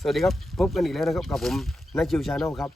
สวัสดีครับพบกันอีกแล้วนะครับกับผมนายชิวชาแนลครับ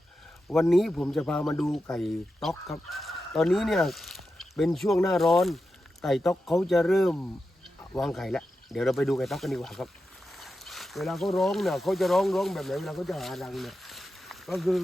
วันนี้ผมจะพามาดูไก่ต๊อกครับ ตอนนี้เนี่ยเป็นช่วงหน้าร้อน ไก่ต๊อกเขาจะเริ่มวางไข่แล้วเดี๋ยวเราไปดูไก่ต๊อกกันดีกว่าครับ เวลาเขาร้องเนี่ยเขาจะร้องร้องแบบไหนเวลาเขาจะหารังเนี่ยก็คือ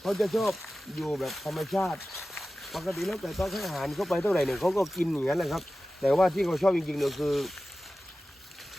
เขาจะชอบอยู่แบบธรรมชาติ ปกติแล้วไก่ต๊อกให้อาหารเข้าไปเท่าไหร่เนี่ยเขาก็กินอย่างนั้นแหละครับ แต่ว่าที่เขาชอบจริงๆเนี่ยคือ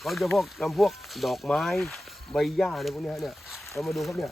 เขาจะพวกนำพวกดอกไม้ ใบหญ้าอะไรพวกเนี้ยเนี่ยเรามาดูครับเนี่ย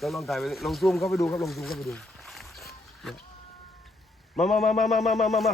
ลองลองถ่ายไปลองซูมเข้าไปดูครับลองซูมเข้าไปดูมามามามามามามามามา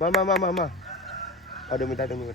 มามามามามาเอาเดินไปใต้ตรงนี้น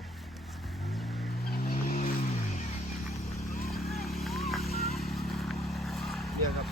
เนี่ยครับ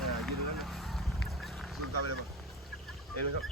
อ่ายืนตรงนั้นนะซูมตามไปเลยป่ะเห็นไหมครับ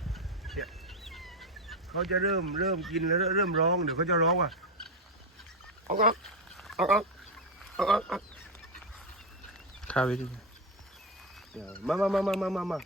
เขาจะเริ่มเริ่มกินแล้วเริ่มร้องเดี๋ยวเขาจะร้องว่าออ ข้าวไปดิเดี๋ยวมามามามามามามา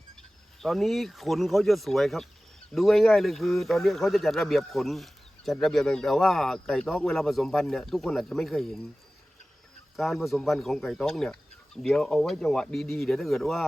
ตอนนี้ขนเขาจะสวยครับ ดูง่ายๆเลยคือ ตอนนี้เขาจะจัดระเบียบขน จัดระเบียบต่างแต่ว่าไก่ต๊อกเวลาผสมพันธุ์เนี่ยทุกคนอาจจะไม่เคยเห็น การผสมพันธุ์ของไก่ต๊อกเนี่ย เดี๋ยวเอาไว้จังหวะดีๆเดี๋ยวถ้าเกิดว่า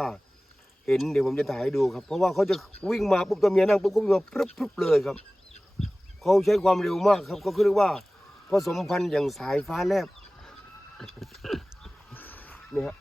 เห็นเดี๋ยวผมจะถ่ายให้ดูครับ เพราะว่าเขาจะวิ่งมาปุ๊บตัวเมียนั่งปุ๊บก็วิ่งมาพรึบพรึบเลยครับเขาใช้ความเร็วมากครับก็คือเรียกว่า ผสมพันธุ์อย่างสายฟ้าแลบเนี่ยฮะ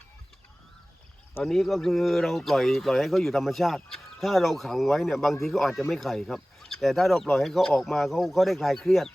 ตอนนี้ก็คือเราปล่อยปล่อยให้เขาอยู่ธรรมชาติ ถ้าเราขังไว้เนี่ยบางทีเขาอาจจะไม่ไข่ครับ แต่ถ้าเราปล่อยให้เขาออกมาเขาเขาได้คลายเครียด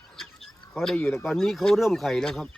เขาได้อยู่ตอนนี้เขาเริ่มไข่แล้วครับ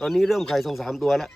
ตอนนี้เริ่มไข่สองสามตัวแล้ว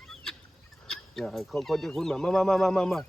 เนี่ยเขาเขาจะคุ้นมามามามามามามา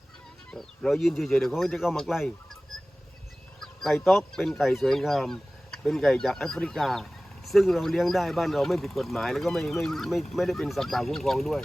เรายืนเฉยๆเดี๋ยวเขาจะเข้ามาใกล้ไก่ต๊อกเป็นไก่สวยงาม เป็นไก่จากแอฟริกา ซึ่งเราเลี้ยงได้บ้านเราไม่ผิดกฎหมายแล้วก็ไม่ไม่ไม่ไม่ได้เป็นสัตว์ป่าคุ้มครองด้วย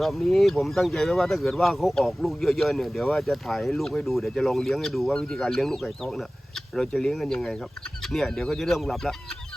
รอบนี้ผมตั้งใจไว้ว่าถ้าเกิดว่าเขาออกลูกเยอะๆเนี่ยเดี๋ยวว่าจะถ่ายให้ลูกให้ดูเดี๋ยวจะลองเลี้ยงให้ดูว่าวิธีการเลี้ยงลูกไก่ต๊อกเนี่ยเราจะเลี้ยงกันยังไงครับเนี่ยเดี๋ยวเขาจะเริ่มหลับล้ว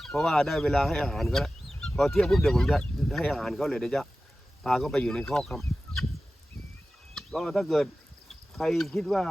เพราะว่าได้เวลาให้อาหารเขาแล้วพอเที่ยงปุ๊บเดี๋ยวผมจะให้อาหารเขาเลยเดี๋ยวจะพาเขาไปอยู่ในคอกครับก็ถ้าเกิดใครคิดว่า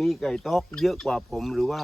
มีไก่ต๊อกเยอะกว่าผมหรือว่า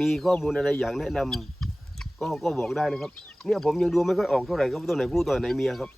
มีข้อมูลอะไรอย่ากแนะนำก็ก็บอกได้นะครับ เนี่ยผมยังดูไม่ค่อยออกเท่าไหร่ครับตัวไหนผู้ตัวไหนเมียครับ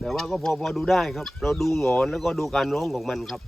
แต่ว่าก็พอพอดูได้ครับ เราดูหงอนแล้วก็ดูการร้องของมันครับ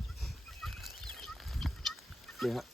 เนี่ยฮะ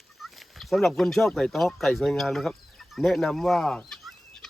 สำหรับคนชอบไก่ต๊อกไก่สวยงามนะครับ แนะนำว่า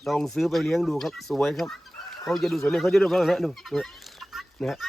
ลองซื้อไปเลี้ยงดูครับ สวยครับเขาจะดูสวยเนี่ยเขาจะเริ่มร้องแล้วดูดูเนี่ยฮะ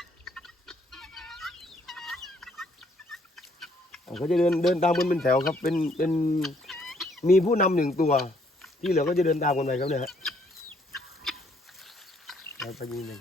อ่า เขาจะเดินเดินตามกันเป็นแถวครับ เป็นเป็นมีผู้นำหนึ่งตัว ที่เหลือก็จะเดินตามกันไปครับเนี่ยฮะไปยิงหนึ่ง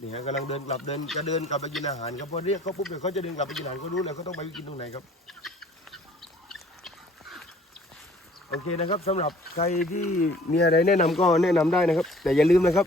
นี่ฮะกำลังเดินกลับเดินจะเดินกลับไปกินอาหารครับพอเรียกเขาปุ๊บเดี๋ยวเขาจะเดินกลับไปกินอาหารเขารู้แล้วเขาต้องไปกินตรงไหนครับ โอเคนะครับสำหรับใครที่มีอะไรแนะนำก็แนะนำได้นะครับ แต่อย่าลืมนะครับ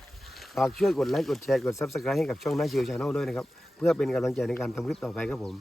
ฝากช่วยกดไลค์กดแชร์กดซับสไครต์ให้กับช่องน้าชิวชาแนลด้วยนะครับ เพื่อเป็นกำลังใจในการทำคลิปต่อไปครับผม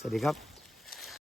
สวัสดีครับ